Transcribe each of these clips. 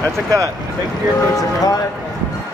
That's a cut. Take care of a cut.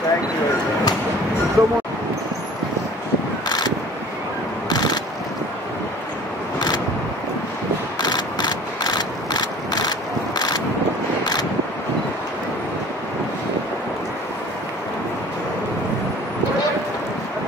Thank you. Someone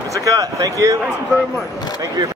It's a cut. Thank you. Thank you very much. Thank you.